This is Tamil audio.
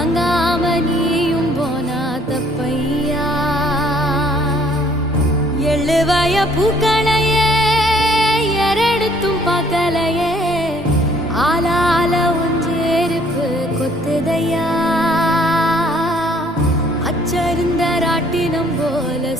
தாங்காமனியும் போனாத பையா எழுவாய பூக்களையே எரெடுத்தும் பார்க்கலையே ஆளால ஒன்றேருப்பு கொத்துதையா? அச்சருந்த ராட்டினம் போல